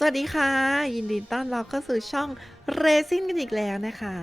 สวัสดีค่ะ ยินดีต้อนรับเข้าสู่ช่องเรซินกันอีกแล้วนะคะ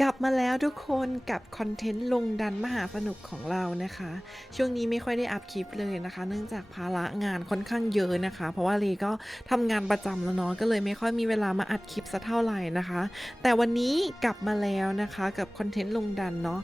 กลับมาแล้วทุกคนกับคอนเทนต์ลงดันมหาสนุกของเรานะคะ ช่วงนี้ไม่ค่อยได้อัพคลิปเลยนะคะ เนื่องจากภาระงานค่อนข้างเยอะนะคะ เพราะว่าเลก็ทำงานประจำแล้วเนาะก็เลยไม่ค่อยมีเวลามาอัดคลิปสักเท่าไหร่นะคะ แต่วันนี้กลับมาแล้วนะคะกับคอนเทนต์ลงดันเนาะ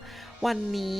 วันนี้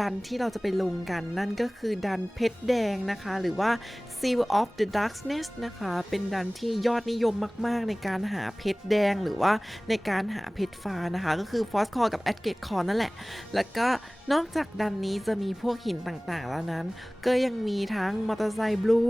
ดันที่เราจะไปลงกันนั่นก็คือดันเพชรแดงนะคะ หรือว่า Seal of the Darkness นะคะ เป็นดันที่ยอดนิยมมาก ๆ ในการหาเพชรแดงหรือว่าในการหาเพชรฟ้านะคะ ก็คือ f o s c o r กับ a d g a t e Core นั่นแหละ แล้วก็นอกจากดันนี้จะมีพวกหินต่างๆ แล้วนั้น ก็ยังมีทั้งมอเตอร์ไซค์บลู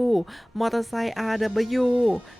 มอเตอร์ไซค์ RW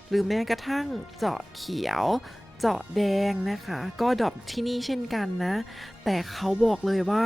หรือแม้กระทั่งเจาะเขียวเจาะแดงนะคะ ก็ดรอปที่นี่เช่นกันนะ แต่เขาบอกเลยว่า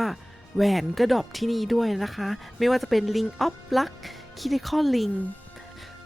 แหวนก็ดรอปที่นี่ด้วยนะคะ ไม่ว่าจะเป็น Link of Luck Critical Link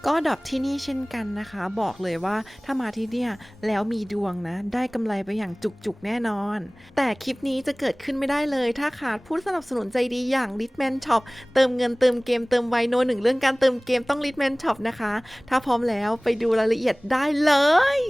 ก็ดรอปที่นี่เช่นกันนะคะ บอกเลยว่าถ้ามาที่เนี่ยแล้วมีดวงนะ ได้กำไรไปอย่างจุกๆแน่นอน แต่คลิปนี้จะเกิดขึ้นไม่ได้เลย ถ้าขาดผู้สนับสนุนใจดีอย่าง Litman Shop เติมเงินเติมเกมเติมไวโนหนึ่งเรื่องการเติมเกมต้อง Litman Shop นะคะ ถ้าพร้อมแล้วไปดูรายละเอียดได้เลย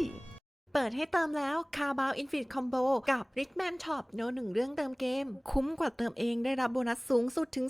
เปิดให้เติมแล้ว c a r b o u Infinite Combo กับ Richman Shop โนหนึ่งเรื่องเติมเกม คุ้มกว่าเติมเองได้รับโบนัสสูงสุดถึง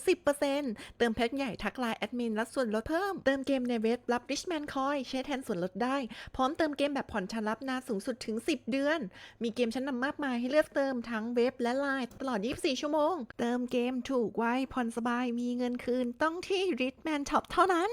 10%เติมแพ็คใหญ่ทักไลน์แอดมินรับส่วนลดเพิ่ม เติมเกมในเว็บรับ Richman Coin ใช้แทนส่วนลดได้ พร้อมเติมเกมแบบผ่อนชำระนานสูงสุดถึง 10 เดือน มีเกมชั้นนำมากมายให้เลือกเติมทั้งเว็บและไลน์ตลอด 24 ชั่วโมง เติมเกมถูกไวผ่อนสบายมีเงินคืนต้องที่ Richman Shop เท่านั้น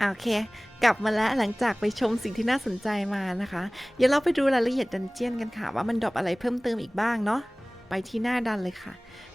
โอเค กลับมาแล้วหลังจากไปชมสิ่งที่น่าสนใจมานะคะ เดี๋ยวเราไปดูรายละเอียดดันเจียนกันค่ะ ว่ามันดรอปอะไรเพิ่มเติมอีกบ้างเนาะไปที่หน้าดันเลยค่ะ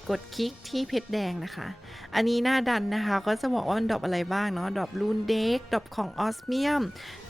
กดคลิกที่เพชรแดงนะคะ อันนี้หน้าดันนะคะ ก็จะบอกว่ามันดรอปอะไรบ้างเนาะดรอปรูนเด็กดรอปของออสเมียม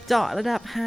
เจาะระดับไฮ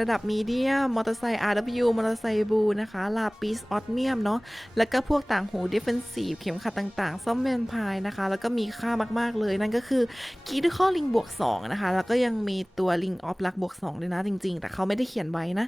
ระดับมีเดียม มอเตอร์ไซค์ RW มอเตอร์ไซค์บูนะคะ ลาปิสออสเมียมเนาะ แล้วก็พวกต่างหูดิฟเฟนซีฟเข็มขัดต่างๆ ซ่อมแมนพายนะคะ แล้วก็มีค่ามากๆเลย นั่นก็คือคีดข้อลิงบวก 2 นะคะ แล้วก็ยังมีตัวลิงออฟลักบวก2ด้วยนะจริง ๆ แต่เขาไม่ได้เขียนไว้นะ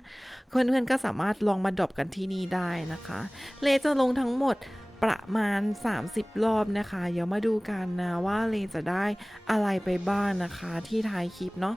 เพื่อนๆก็สามารถลองมาดรอปกันที่นี่ได้นะคะ เลจะลงทั้งหมด ประมาณ 30 รอบนะคะ เดี๋ยวมาดูกันนะว่าเลจะได้อะไรไปบ้างนะคะที่ท้ายคลิปเนาะ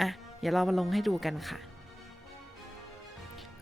อะเดี๋ยวเรามาลงให้ดูกันค่ะ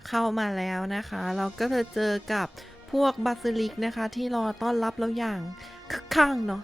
เข้ามาแล้วนะคะ เราก็จะเจอกับพวกบาซิลิกนะคะ ที่รอต้อนรับเราอย่างคึกคักเนาะ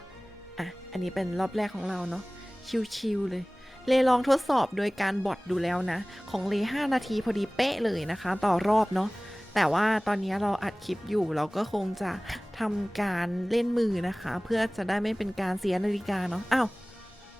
อะอันนี้เป็นรอบแรกของเราเนาะชิวๆเลยเลลองทดสอบโดยการบอทดูแล้วนะ ของเล5นาทีพอดีเป๊ะเลยนะคะ ต่อรอบเนาะ แต่ว่าตอนนี้เราอัดคลิปอยู่เราก็คงจะทำการเล่นมือนะคะ เพื่อจะได้ไม่เป็นการเสียนาฬิกาเนาะอ้าว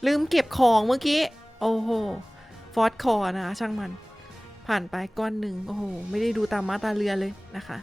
ลืมเก็บของเมื่อกี้ โอ้โหฟอสคอร์นะคะช่างมัน ผ่านไปก้อนหนึ่งโอ้โห ไม่ได้ดูตามมาตาเรือเลยนะคะ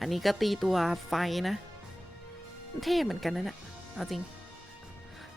อันนี้ก็ตีตัวไฟนะเท่เหมือนกันนะเนี่ยเอาจริง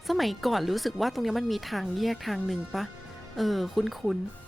สมัยก่อนรู้สึกว่าตรงนี้มันมีทางแยกทางหนึ่งปะ เออ คุ้นๆ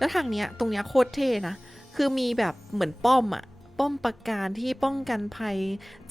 แล้วทางเนี้ยตรงเนี้ยโคตรเท่นะ คือมีแบบเหมือนป้อมอะป้อมปราการที่ป้องกันภัย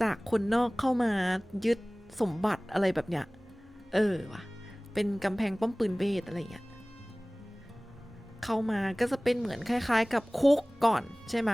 จากคนนอกเข้ามายึดสมบัติอะไรแบบเนี้ย เออว่ะ เป็นกำแพงป้อมปืนเวทอะไรอย่างเงี้ย เข้ามาก็จะเป็นเหมือนคล้าย ๆ กับคุกก่อนใช่ไหม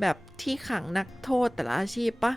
แบบที่ขังนักโทษแต่ละอาชีพปะ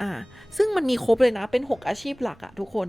อ่า ซึ่งมันมีครบเลยนะ เป็น 6 อาชีพหลักอะทุกคน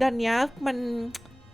ดันเนี้ยมัน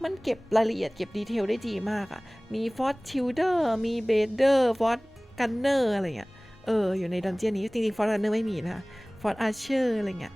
มันเก็บรายละเอียดเก็บดีเทลได้ดีมากอะมีฟอสชิลเดอร์มีเบเดอร์ฟอสกันเนอร์อะไรเงี้ย เออ อยู่ในดันเจียนนี้ จริงๆฟอสกันเนอร์ไม่มีนะคะฟอสอาร์เชอร์อะไรเงี้ย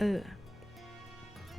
เออ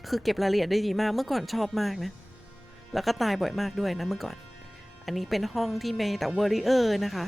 คือเก็บรายละเอียดได้ดีมาก เมื่อก่อนชอบมากนะ แล้วก็ตายบ่อยมากด้วยนะเมื่อก่อน อันนี้เป็นห้องที่มีแต่วอริเออร์นะคะ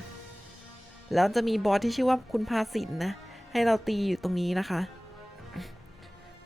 แล้วจะมีบอสที่ชื่อว่าคุณพาสินนะ ให้เราตีอยู่ตรงนี้นะคะ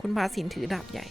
คุณพาสินถือดาบใหญ่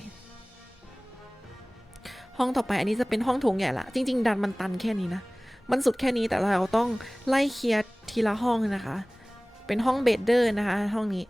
ห้องต่อไปอันนี้จะเป็นห้องโถงใหญ่ละ จริง ๆ ดันมันตันแค่นี้นะ มันสุดแค่นี้แต่เราต้องไล่เคลียร์ทีละห้องนะคะ เป็นห้องเบดเดอร์นะคะ ห้องนี้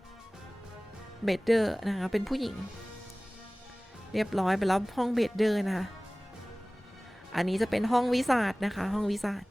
เบดเดอร์นะคะ เป็นผู้หญิง เรียบร้อยไปแล้วห้องเบดเดอร์นะคะ อันนี้จะเป็นห้องวิสาดนะคะ ห้องวิสาด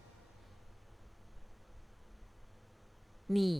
นี่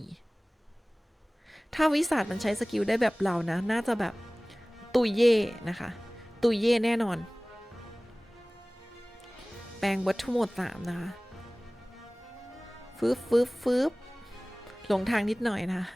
ถ้าวิสาดมันใช้สกิลได้แบบเรานะ น่าจะแบบตุยเย่นะคะ ตุยเย่แน่นอน ปลงวัตถุหมดสามนะคะฟืบฟืบฟืบหลงทางนิดหน่อยนะคะ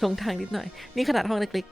หลงทางนิดหน่อย นี่ขนาดห้องเล็ก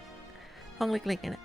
ๆ ห้องเล็กๆนะ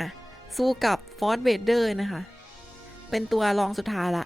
อะ สู้กับฟอร์ดเวเดอร์นะคะ เป็นตัวรองสุดท้ายละ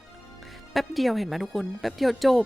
แป๊บเดียวเห็นไหมทุกคน แป๊บเดียวจบ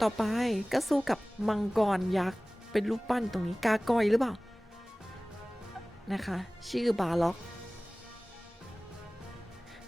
ต่อไปก็สู้กับมังกรยักษ์ เป็นรูปปั้นตรงนี้ กากอยหรือเปล่า นะคะ ชื่อบาล็อก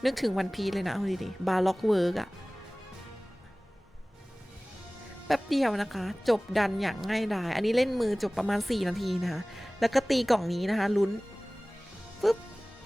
นึกถึงวันพีเลยนะเอาดีๆบาล็อกเวิร์กอะแป๊บเดียวนะคะ จบดันอย่างง่ายดาย อันนี้เล่นมือจบประมาณ 4 นาทีนะคะ แล้วก็ตีกล่องนี้นะคะ ลุ้นปึ๊บ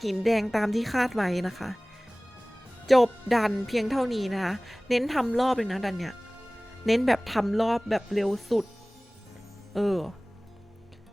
หินแดงตามที่คาดไว้นะคะ จบดันเพียงเท่านี้นะคะ เน้นทำรอบเลยนะดันเนี่ย เน้นแบบทำรอบแบบเร็วสุด เออ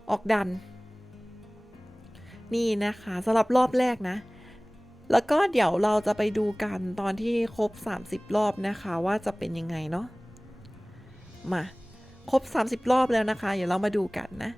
ออกดัน นี่นะคะสำหรับรอบแรกนะ แล้วก็เดี๋ยวเราจะไปดูกันตอนที่ครบ 30 รอบนะคะว่าจะเป็นยังไงเนาะมาครบ 30 รอบแล้วนะคะ เดี๋ยวเรามาดูกันนะ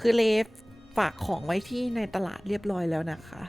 คือเลฟฝากของไว้ที่ในตลาดเรียบร้อยแล้วนะคะ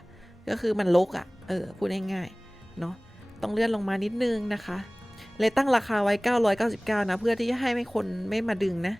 ก็คือมันลกอะ่ะ เออ พูดง่ายๆเนาะต้องเลื่อนลงมานิดนึงนะคะ เลยตั้งราคาไว้ 999 นะ เพื่อที่จะให้ไม่คนไม่มาดึงนะ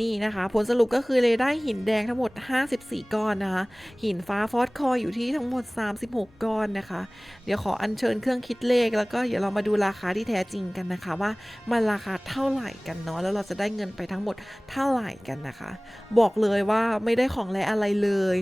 นี่นะคะ ผลสรุปก็คือเลยได้หินแดงทั้งหมด 54 ก้อนนะคะ หินฟ้าฟอสคออยู่ที่ทั้งหมด 36 ก้อนนะคะ เดี๋ยวขออัญเชิญเครื่องคิดเลข แล้วก็เดี๋ยวเรามาดูราคาที่แท้จริงกันนะคะ ว่ามันราคาเท่าไหร่กันเนาะแล้วเราจะได้เงินไปทั้งหมดเท่าไหร่กันนะคะ บอกเลยว่าไม่ได้ของแลอะไรเลย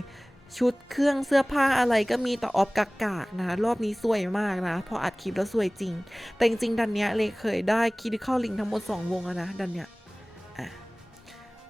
ชุดเครื่องเสื้อผ้าอะไรก็มีแต่ออฟกากๆนะคะรอบนี้สวยมากนะ พออัดคลิปแล้วสวยจริง แต่จริงๆดันเนี้ยเลยเคยได้คิดเข้าลิงทั้งหมด 2 วงแล้วนะดันเนี้ย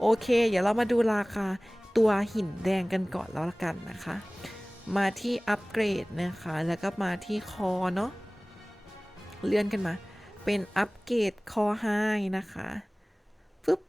โอเค เดี๋ยวเรามาดูราคาตัวหินแดงกันก่อนแล้วละกันนะคะ มาที่อัปเกรดนะคะ แล้วก็มาที่คอเนาะ เลื่อนกันมา เป็นอัปเกรดคอไฮนะคะปึ๊บ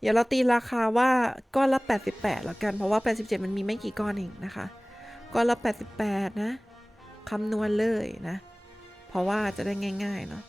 เดี๋ยวเราตีราคาว่าก้อนละ 88 แล้วกัน เพราะว่า 87 มันมีไม่กี่ก้อนเองนะคะ ก้อนละ 88 นะ คำนวณเลยนะ เพราะว่าจะได้ง่าย ๆ เนาะ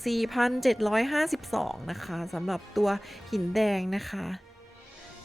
4,752 นะคะสำหรับตัวหินแดงนะคะ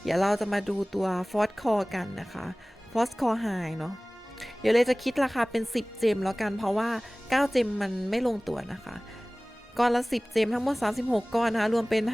เดี๋ยวเราจะมาดูตัวฟอสคอกันนะคะฟอสคอไฮเนาะเดี๋ยวเลยจะคิดราคาเป็น 10 เจมแล้วกันเพราะว่า 9 เจมมันไม่ลงตัวนะคะก้อนละ 10 เจมทั้งหมด 36 ก้อนนะคะรวมเป็น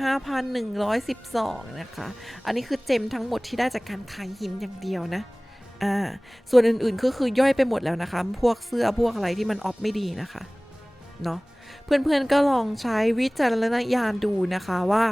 5,112 นะคะ อันนี้คือเจมทั้งหมดที่ได้จากการขายหินอย่างเดียวนะอ่าส่วนอื่นๆก็คือย่อยไปหมดแล้วนะคะ พวกเสื้อพวกอะไรที่มันออฟไม่ดีนะคะเนาะ เพื่อนๆก็ลองใช้วิจารณญาณดูนะคะว่า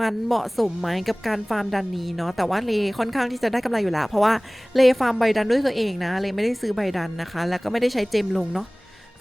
มันเหมาะสมไหมกับการฟาร์มดันนี้เนาะแต่ว่าเลค่อนข้างที่จะได้กำไรอยู่แล้ว เพราะว่าเลฟาร์มใบดันด้วยตัวเองนะเลไม่ได้ซื้อใบดันนะคะ แล้วก็ไม่ได้ใช้เจมลงเนาะ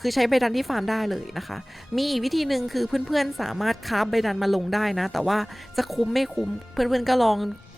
คือใช้ใบดันที่ฟาร์มได้เลยนะคะ มีอีกวิธีหนึ่งคือเพื่อนๆสามารถคราฟใบดันมาลงได้นะ แต่ว่าจะคุ้มไม่คุ้มเพื่อนๆก็ลอง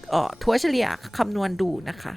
เอ่อทัวเฉลี่ยคำนวณดูนะคะ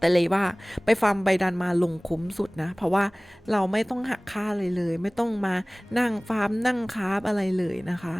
แต่เลยว่าไปฟาร์มใบดันมาลงคุ้มสุดนะ เพราะว่าเราไม่ต้องหักค่าเลยเลย ไม่ต้องมานั่งฟาร์มนั่งคราฟอะไรเลยนะคะ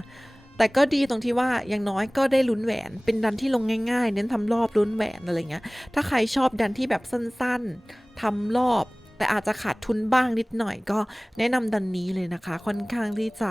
แต่ก็ดีตรงที่ว่าอย่างน้อยก็ได้ลุ้นแหวน เป็นดันที่ลงง่ายๆ เน้นทำรอบลุ้นแหวนอะไรเงี้ย ถ้าใครชอบดันที่แบบสั้นๆทำรอบ แต่อาจจะขาดทุนบ้างนิดหน่อยก็แนะนำดันนี้เลยนะคะ ค่อนข้างที่จะ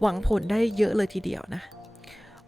หวังผลได้เยอะเลยทีเดียวนะ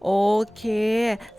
โอเค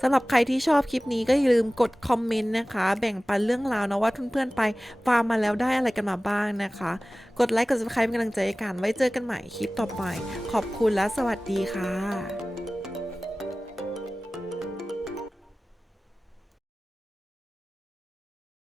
สำหรับใครที่ชอบคลิปนี้ก็อย่าลืมกดคอมเมนต์นะคะ แบ่งปันเรื่องราวนะว่าเพื่อนๆไปฟาร์มมาแล้วได้อะไรกันมาบ้างนะคะ กดไลค์กดซับสไครป์เป็นกำลังใจกันไว้เจอกันใหม่คลิปต่อไป ขอบคุณและสวัสดีค่ะ